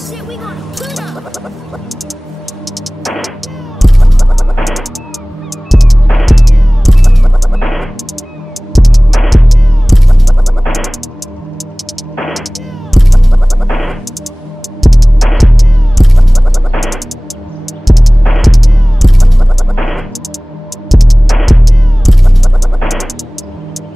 shit we gonna put up.